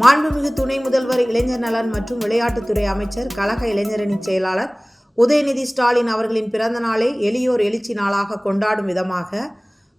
மாண்புமிகு துணை முதல்வர் இளைஞர் நலன் மற்றும் விளையாட்டுத்துறை அமைச்சர் கழக இளைஞரணி செயலாளர் உதயநிதி ஸ்டாலின் அவர்களின் பிறந்த நாளை எளியோர் எழுச்சி நாளாக கொண்டாடும் விதமாக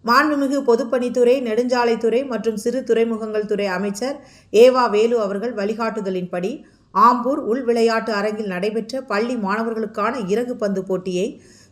மாண்புமிகு பொதுப்பணித்துறை நெடுஞ்சாலைத்துறை மற்றும் சிறு துறைமுகங்கள் துறை அமைச்சர் ஏவா வேலு அவர்கள் வழிகாட்டுதலின்படி ஆம்பூர் உள் விளையாட்டு அரங்கில் நடைபெற்ற பள்ளி மாணவர்களுக்கான இறகு பந்து போட்டியை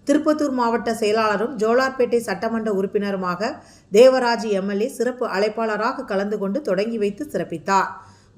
திருப்பத்தூர் மாவட்ட செயலாளரும் ஜோலார்பேட்டை சட்டமன்ற உறுப்பினருமாக தேவராஜ் எம்எல்ஏ சிறப்பு அழைப்பாளராக கலந்து கொண்டு தொடங்கி வைத்து சிறப்பித்தார்.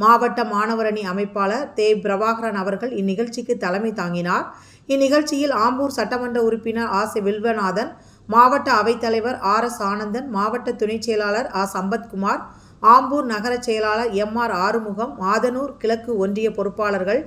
மாவட்ட மாணவரணி அமைப்பாளர் தே. பிரபாகரன் அவர்கள் இந்நிகழ்ச்சிக்கு தலைமை தாங்கினார். இந்நிகழ்ச்சியில் ஆம்பூர் சட்டமன்ற உறுப்பினர் ஆ. சி. வில்வநாதன் மாவட்ட அவைத்தலைவர் ஆர். எஸ். ஆனந்தன் மாவட்ட துணைச் செயலாளர் ஆ. சம்பத்குமார் ஆம்பூர் நகர செயலாளர் எம். ஆர். ஆறுமுகம் மாதனூர் கிழக்கு ஒன்றிய பொறுப்பாளர்கள்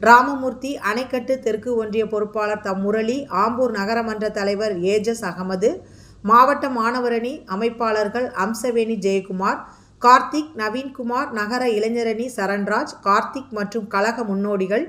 ராமமூர்த்தி அணைக்கட்டு தெற்கு ஒன்றிய பொறுப்பாளர் தம் முரளி ஆம்பூர் நகரமன்ற தலைவர் ஏஜஸ் அகமது மாவட்ட மாணவரணி அமைப்பாளர்கள் அம்சவேணி ஜெயக்குமார் கார்த்திக் நவீன்குமார் நகர இளைஞரணி சரண்ராஜ் கார்த்திக் மற்றும் கழக முன்னோடிகள்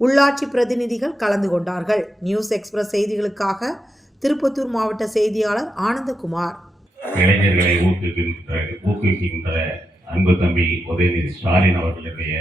உள்ளாட்சி பிரதிநிதிகள் கலந்து கொண்டார்கள். நியூஸ் எக்ஸ்பிரஸ் செய்திகளுக்காக திருப்பத்தூர் மாவட்ட செய்தியாளர் ஆனந்தகுமார். இளைஞர்களை ஊக்குவிக்கின்ற ஊக்குவிக்கின்ற அன்பு தம்பி உதயநிதி ஸ்டாலின் அவர்களுடைய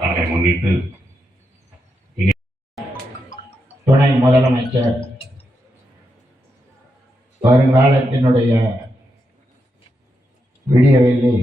நாளை முன்னிட்டு துணை முதலமைச்சர் வருங்காலத்தினுடைய விடியவில்லை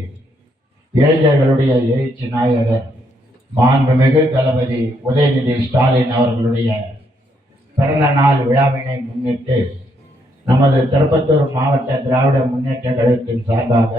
இளைஞர்களுடைய எழுச்சி நாயகர் மாண்புமிகு தளபதி உதயநிதி ஸ்டாலின் அவர்களுடைய பிறந்த நாள் விழாவினை முன்னிட்டு நமது திருப்பத்தூர் மாவட்ட திராவிட முன்னேற்ற கழகத்தின் சார்பாக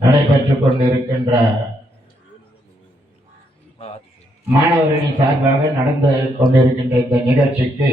நடைபெற்றுக் கொண்டிருக்கின்ற மாணவர்களின் சார்பாக நடந்து கொண்டிருக்கின்ற இந்த நிகழ்ச்சிக்கு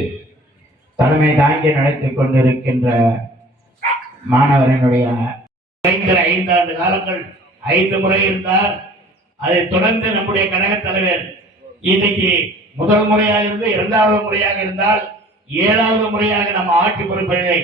தலைமை தாங்கி நடத்தி கொண்டிருக்கின்ற மாணவரினுடைய ஐந்து ஐந்தாண்டு காலங்கள் ஐந்து முறை இருந்தார். அதை தொடர்ந்து நம்முடைய கழக தலைவர் இன்னைக்கு முதல் முறையாக இருந்து இரண்டாவது முறையாக இருந்தால் ஏழாவது முறையாக நம்ம ஆட்சி பொறுப்பினை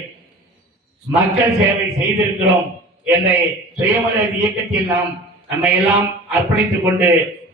மக்கள் சேவை செய்திருக்கிறோம் என்னை சுயமரியாதை இயக்கத்தில் நாம் நம்மை எல்லாம் அர்ப்பணித்துக் கொண்டு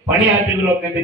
பணியாற்றுகிறோம் என்று